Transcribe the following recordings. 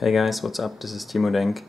Hey guys, what's up? This is Timo Denk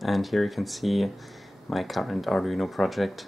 and here you can see my current Arduino project.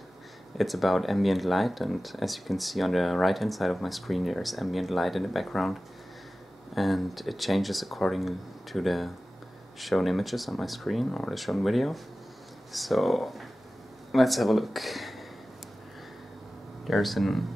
It's about ambient light and as you can see on the right hand side of my screen there's ambient light in the background and it changes according to the shown images on my screen or the shown video. So let's have a look. There's an,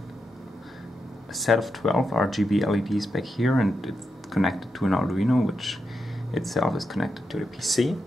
a set of 12 RGB LEDs back here and it's connected to an Arduino which itself is connected to the PC.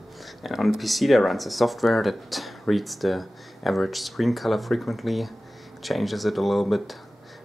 And on the PC there runs a software that reads the average screen color frequently, changes it a little bit,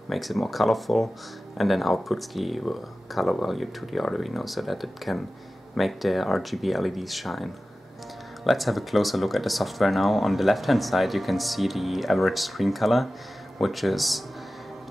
makes it more colorful, and then outputs the color value to the Arduino so that it can make the RGB LEDs shine. Let's have a closer look at the software now. On the left hand side you can see the average screen color, which is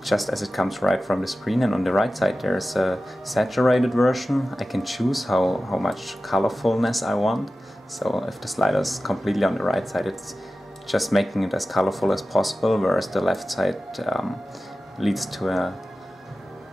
just as it comes right from the screen and on the right side there's a saturated version. I can choose how, how much colorfulness I want. So if the slider is completely on the right side it's just making it as colorful as possible whereas the left side um, leads to a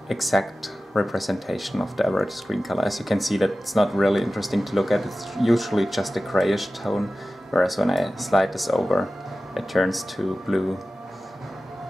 exact representation of the average screen color. As you can see that it's not really interesting to look at, it's usually just a grayish tone whereas when I slide this over it turns to blue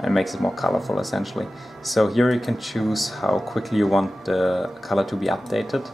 and makes it more colorful essentially. So here you can choose how quickly you want the color to be updated.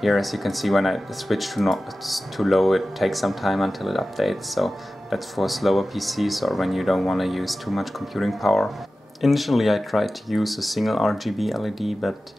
Here as you can see when I switch to, not, to low it takes some time until it updates so that's for slower PCs or when you don't want to use too much computing power. Initially I tried to use a single RGB LED but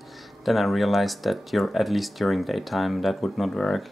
then I realized that you're, at least during daytime that would not work.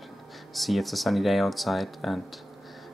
See it's a sunny day outside and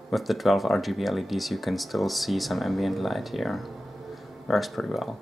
with the 12 RGB LEDs you can still see some ambient light here. Works pretty well.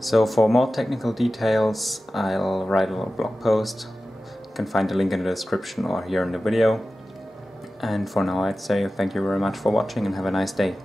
So for more technical details I'll write a little blog post. You can find the link in the description or here in the video. And for now I'd say thank you very much for watching and have a nice day.